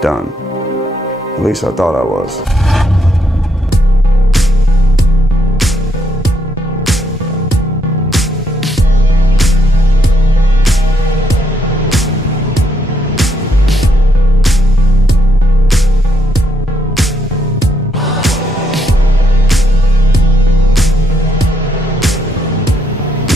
done. At least I thought I was.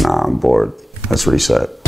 Nah, I'm bored. Let's reset. Let's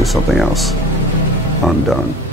do something else. I'm done.